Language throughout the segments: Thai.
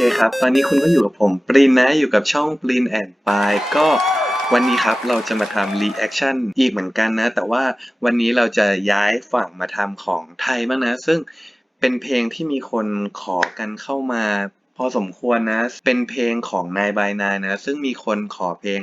เคครับ ตอนนี้คุณก็อยู่กับผมปรินนะ อยู่กับช่องปรินแอนปายก็วันนี้ครับเราจะมาทำรีแอคชั่นอีกเหมือนกันนะ แต่ว่าวันนี้เราจะย้ายฝั่งมาทำของไทยบ้างนะ ซึ่งเป็นเพลงที่มีคนขอกันเข้ามาพอสมควรนะ เป็นเพลงของนายบายนายนะ ซึ่งมีคนขอเพลง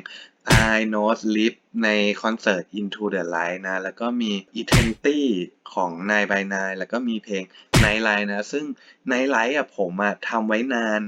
I Know Live ในคอนเสิร์ต Into the Light นะ แล้วก็มี Eternity ของนายบายนายแล้วก็มีเพลง Night Light นะ ซึ่ง Night Light อะผมอะทำไว้นาน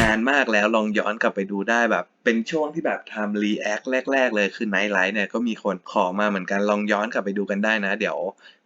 นานมากแล้วลองย้อนกลับไปดูได้แบบ เป็นช่วงที่แบบทำ React แรก ๆ เลยคือ Night Light เนี่ยก็มีคนขอมาเหมือนกันลองย้อนกลับไปดูกันได้นะ เดี๋ยว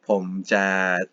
ผมจะ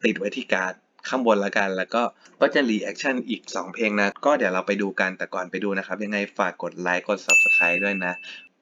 ติดไว้ที่การ์ดข้างบนละกัน แล้วก็ก็จะ reaction อีก 2 เพลงนะ ก็เดี๋ยวเราไปดูกันแต่ก่อนไปดูนะครับ ยังไงฝากกดไลค์กด subscribe ด้วยนะ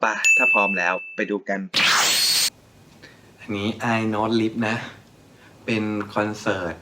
ป่ะถ้าพร้อมแล้วไปดูกัน อันนี้ I Not Live นะ เป็นคอนเสิร์ต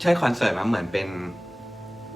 ใช่คอนเสิร์ตมั้ยเหมือนเป็น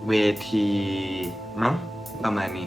เวทีมั้งประมาณนี้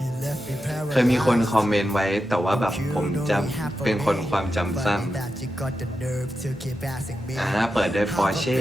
เคยมีคนคอมเมนต์ไว้แต่ว่าแบบผมจำเป็นคนความจำสั้นอ่าเปิดด้วย Porsche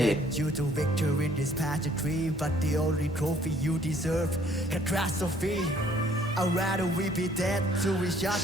เ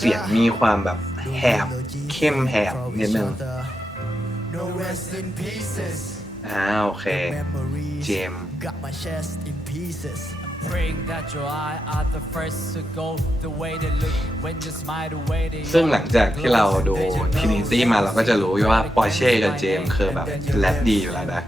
สียงมีความแบบแหบเข้มแหบนิดนึงอ่าโอเค เจมส์ Got my chest in pieces Praying that your eye are the first to go the way they look when you smile the way they ซึ่งหลังจากที่เราดู Trinity มาเราก็จะรู้ว่าปอร์เช่กับเจมส์คือแบบแรปดีอยู่แล้วนะ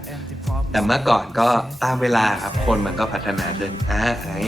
แต่เมื่อก่อนก็ตามเวลาครับ คนมันก็พัฒนาขึ้นอ่าไอ้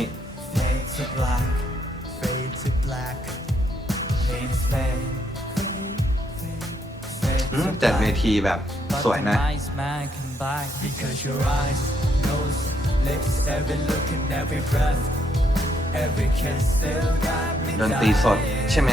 อืมจัดเวทีแบบสวยนะ Nice man come back Because your eyes, nose, lips Every look and every breath Every kiss still got me ดนตรีสดใช่ไหม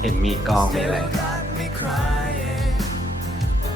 เห็นมีกลองมีอะไร got me crying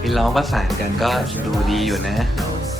พี่ร้องประสานกันก็ดูดีอยู่นะ Nose,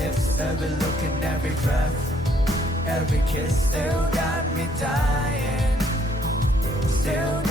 lips Every look and every breath Every kiss still got me dying Still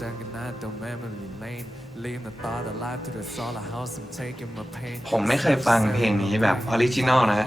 juggernaut, don't memory lane. Leaving the thought alive to the soul of house, I'm taking my pain. ผมไม่เคยฟังเพลงนี้แบบออริจินอลนะ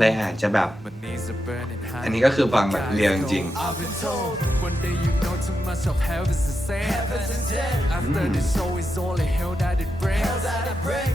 เลยอาจจะแบบ My knees are burning hot. อันนี้ก็คือฟังแบบเรียวจริง I've been told one day you know too much of heaven's the same. After this show is only hell that it brings.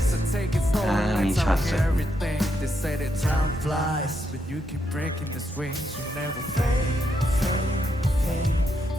So take it slow, Ah, like mi time chance. everything. They say that time flies, but you keep breaking the swings, you never fade, fade, fade,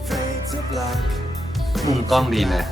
fade to black. ๆมุมกล้องดีนะ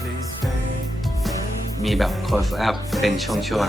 Please fade, fade. มีแบบ close up เป็นช่วง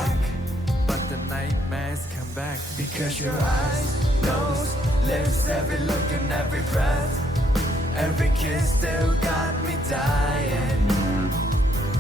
But the nightmares come back Because your eyes, nose, lips, every look and every breath Every kiss still got me dying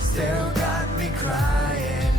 Still got me crying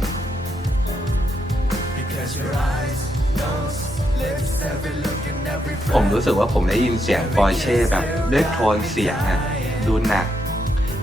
Because your eyes, nose, lips, every look and every ๆผม breath รู้สึกว่าผมได้ยินเสียงปอร์เช่แบบด้วยโทนเสียงอะ ดูหนัก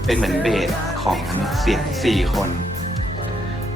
เป็นเหมือนเบสของเสียงสี่คน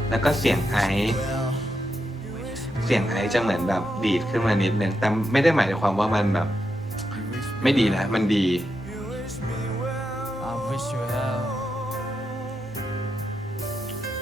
แล้วก็เสียงไอซ์เสียงไอซ์จะเหมือนแบบดีดขึ้นมานิดนึง แต่ไม่ได้หมายความว่ามันแบบ ไม่ดีนะ มันดี I wish you hell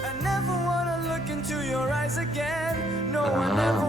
I never wanna look into your eyes again. No, I Ah, never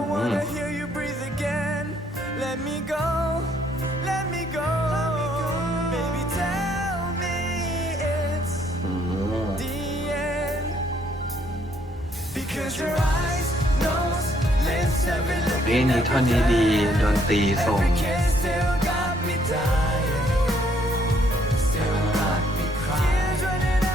เอ้นี้ท่อนนี้ดีดนตรีส่ง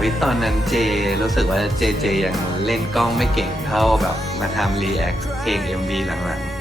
วิตอนนั้นเจรู้สึกว่าเจเจยังเล่นกล้องไม่เก่งเท่าแบบมาทำรีแอคเพลง MV หลังๆ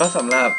ก็สำหรับ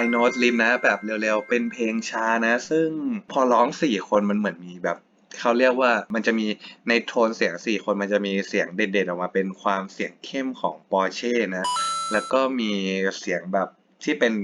I Not Lim นะ แบบเร็วๆ เป็นเพลงช้านะ ซึ่งพอร้องสี่คนมันเหมือนมีแบบเขาเรียกว่ามันจะมีในโทนเสียงสี่คนมันจะมีเสียงเด่นๆออกมาเป็นความเสียงเข้มของปอร์เช่นะ แล้วก็มีเสียงแบบที่เป็น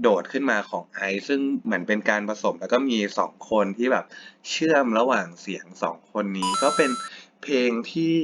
โดดขึ้นมาของไอซ์ซึ่งเหมือนเป็นการผสมแล้วก็มีสองคนที่แบบเชื่อมระหว่างเสียงสองคนนี้ก็เป็น เพลงที่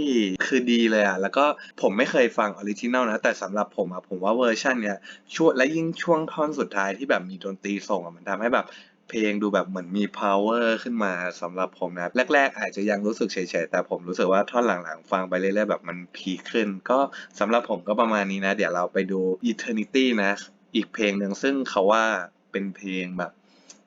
คือดีเลยอะ แล้วก็ผมไม่เคยฟังออริจินัลนะ แต่สำหรับผมอะ ผมว่าเวอร์ชันเนี้ยช่วงและยิ่งช่วงท่อนสุดท้ายที่แบบมีดนตรีส่งอะ มันทำให้แบบเพลงดูแบบเหมือนมี power ขึ้นมาสำหรับผมนะ แรก ๆ อาจจะยังรู้สึกเฉยๆ แต่ผมรู้สึกว่าท่อนหลังๆ ฟังไปเรื่อยๆ แบบมันพีขึ้น ก็สำหรับผมก็ประมาณนี้นะ เดี๋ยวเราไปดู eternity นะ อีกเพลงหนึ่งซึ่งเขาว่าเป็นเพลงแบบ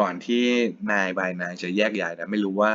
ก่อนที่นายบายนายจะแยกย้ายนะ ไม่รู้ว่า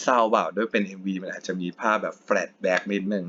เศร้าเปล่าด้วยเป็น MV มันอาจจะมีภาพแบบแฟลชแบ็กนิดนึง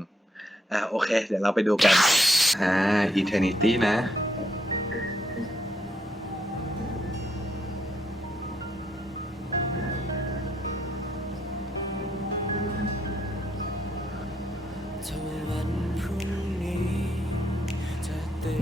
อะโอเค เดี๋ยวเราไปดูกัน อ่า eternity นะ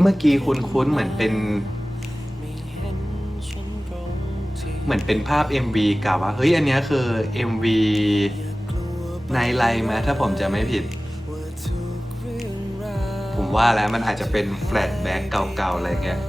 เมื่อกี้คุ้นๆเหมือนเป็น เหมือนเป็นภาพ MV กับว่าเฮ้ยอันเนี้ยคือ MV ในไลน์ไหมถ้าผมจะไม่ผิด ผมว่าแล้วมันอาจจะเป็นแฟลชแบ็กเก่าๆ อะไรเงี้ย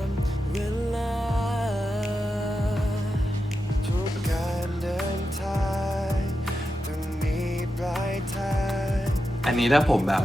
อันนี้ถ้าผมแบบ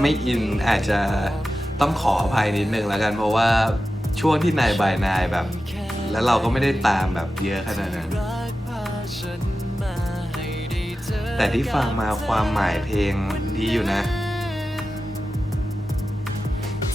ไม่อินอาจจะต้องขออภัยนิดนึงแล้วกันเพราะว่าช่วงที่นายบายนายแบบ แล้วเราก็ไม่ได้ตามแบบเยอะขนาดนั้น แต่ที่ฟังมาความหมายเพลงดีอยู่นะ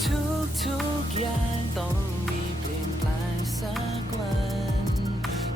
ทุกทุกๆอย่างต้องมีเปลี่ยนแปลงสักวัน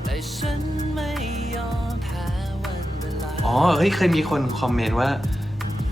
แต่ฉันไม่ยอมแพ้วันเวลาอ๋อ เฮ้ย เคยมีคนคอมเมนต์ว่า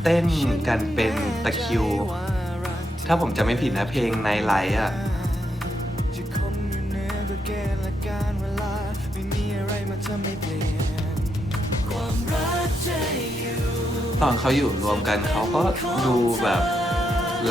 เต้นกันเป็นตะคริว ถ้าผมจะไม่ผิดนะเพลงในไลท์อะจะ ตอนเขาอยู่รวมกันเขาก็ดูแบบ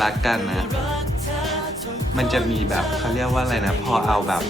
รักกันนะ มันจะมีแบบเขาเรียกว่าอะไรนะ พอเอาแบบ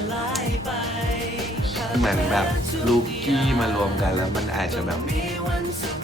เหมือนแบบลูกี้มารวมกันแล้วมันอาจจะแบบ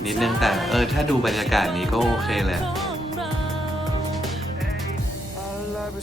นิดนึงแต่เออถ้าดูบรรยากาศนี้ก็โอเคเลย Our love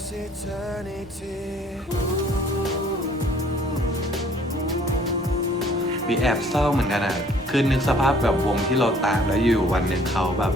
มีแอบเศร้าเหมือนกันอะคือนึกสภาพแบบวงที่เราตามแล้วอยู่วันหนึ่งเขาแบบ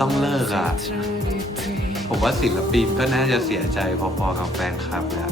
ต้องเลิกอะ ผมว่าศิลปินก็น่าจะเสียใจพอๆกับแฟนคลับแหละ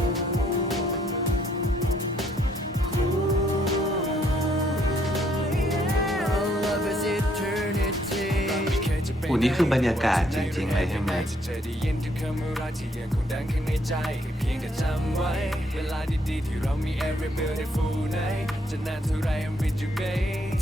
อูนี่คือบรรยากาศจริงๆเลยใช่ไหมจะเจอได้ยินทุกคำว่ารักที่ยังคงดังข้างในใจแค่เพียงแต่จำไว้เวลาดีๆที่เรามี every beautiful night จะนานเท่าไร I'm with you babe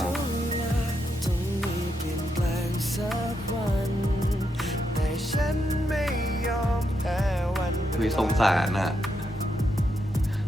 ทุกอย่างต้องมีเปลี่ยนแปลงสักวันแต่ฉันไม่ยอมแพ้วันเวลาคือสงสารอะ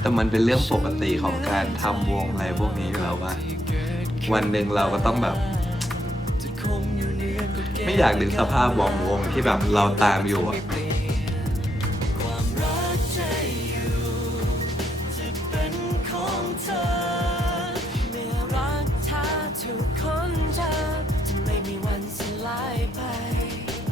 แต่มันเป็นเรื่องปกติของการทำวงอะไรพวกนี้อยู่แล้วว่า วันหนึ่งเราก็ต้องแบบ ไม่อยากดึงสภาพวงวงที่แบบเราตามอยู่อะ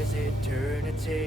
is eternity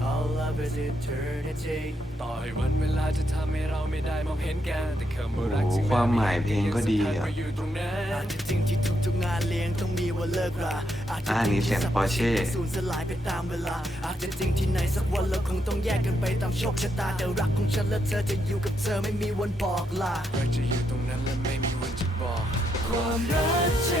Our love is eternity ต่อให้วันเวลาจะทำให้เราไม่ได้มองเห็นกันแต่คำว่ารักโอ้โหจึงความหมายเพลงก็ดีอะมาอยู่ตรงนั้นอาจจะจริงที่ทุกๆงานเลี้ยงต้องมีวันเลิกราอาจจะอ่านี่เสียง Porsche สูญสลายไปตามเวลา อาจจะจริงที่ไหนสักวันเราคงต้องแยกกันไปตามโชคชะตาแต่รักของฉันและเธอจะอยู่กับเธอไม่มีวันบอกลาเราจะอยู่ตรงนั้นและไม่มีวันจะบอก ความรักจะ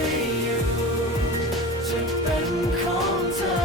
อยู่จะเป็น ของเธอ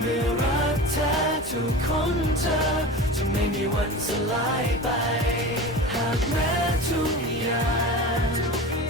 เมื่อรักแท้ทุกคนเธอ จะไม่มีวันสลายไป หากแม้ทุกอย่าง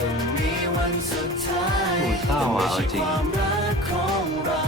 ต้องมีวันสุดท้ายโอ้เศร้าอะเอาจริงความรักของเรา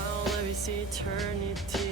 Our love is eternity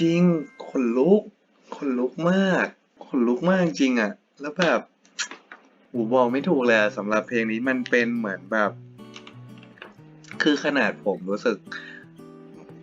จริงขนลุกขนลุกมากขนลุกมากจริงอะแล้วแบบหูบอกไม่ถูกเลยสำหรับเพลงนี้มันเป็นเหมือนแบบ คือขนาดผมรู้สึก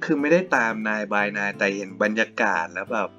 คือไม่ได้ตามนายบายนายแต่เห็นบรรยากาศแล้วแบบ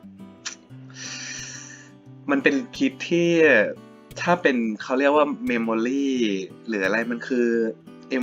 มันเป็นคลิปที่ถ้าเป็นเขาเรียกว่าเมมโมรีหรืออะไรมันคือ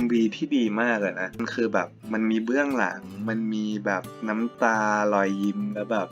MV ที่ดีมากอะนะ มันคือแบบมันมีเบื้องหลัง มันมีแบบน้ำตารอยยิ้มแล้วแบบ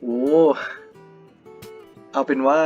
โอ้เอาเป็นว่า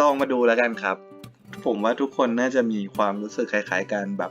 ลองมาดูแล้วกันครับ ผมว่าทุกคนน่าจะมีความรู้สึกคล้ายๆกันแบบ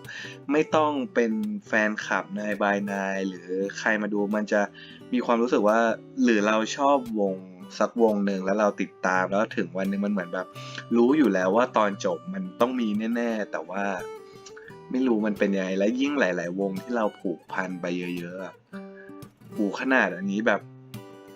ไม่ต้องเป็นแฟนคลับนายบายนายหรือใครมาดูมันจะมีความรู้สึกว่า หรือเราชอบวง สักวงหนึ่งแล้วเราติดตามแล้วถึงวันหนึ่งมันเหมือนแบบ รู้อยู่แล้วว่าตอนจบมันต้องมีแน่ ๆ แต่ว่าไม่รู้มันเป็นยังไงและยิ่งหลาย ๆ วงที่เราผูกพันไปเยอะๆอะหูขนาดอันนี้แบบ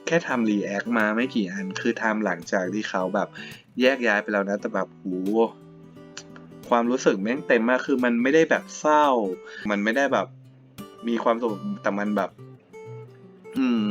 แค่ทำรีแอคมาไม่กี่อัน คือทำหลังจากที่เขาแบบแยกย้ายไปแล้วนะแต่แบบโหความรู้สึกแม่งเต็มมากคือมันไม่ได้แบบเศร้า มันไม่ได้แบบมีความสุขแต่มันแบบ อืม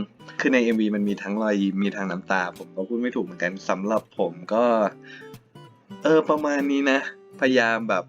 คือใน MV มันมีทั้งรอยยิ้มมีทั้งน้ำตา ผมก็พูดไม่ถูกเหมือนกันสำหรับผมก็ เออ ประมาณนี้นะ พยายามแบบ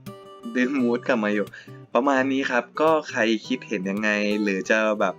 ดึงมูดกลับมาอยู่ ประมาณนี้ครับ ก็ใครคิดเห็นยังไง หรือจะแบบ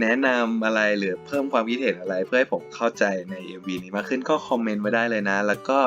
แนะนำอะไรหรือเพิ่มความคิดเห็นอะไร เพื่อให้ผมเข้าใจใน MV นี้มากขึ้นก็คอมเมนต์ไว้ได้เลยนะ แล้วก็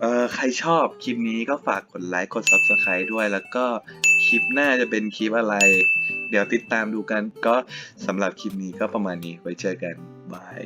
เออใครชอบคลิปนี้ก็ฝากกดไลค์กด Subscribe ด้วยแล้วก็ ลิปหน้าจะเป็นคลิปอะไร เดี๋ยวติดตามดูกัน ก็สำหรับคลิปนี้ก็ประมาณนี้ไว้เจอกันบาย